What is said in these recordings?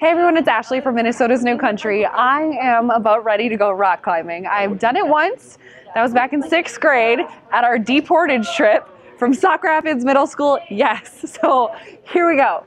Hey everyone, it's Ashli from Minnesota's New Country. I am about ready to go rock climbing. I've done it once. That was back in sixth grade at our Deep Portage trip from Sauk Rapids Middle School. Yes, so here we go.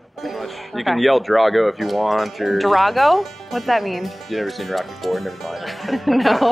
You can yell Drago if you want, or Drago? What's that mean? you never seen Rocky Four. Never mind. no.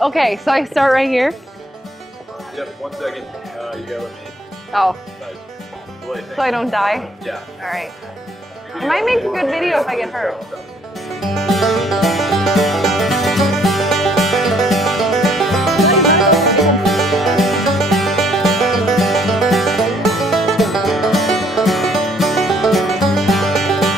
okay, so I start right here. yep. One second. Uh, you gotta let me. Oh, Belay so I don't die. Yeah. All right. It might make a good video if I get hurt.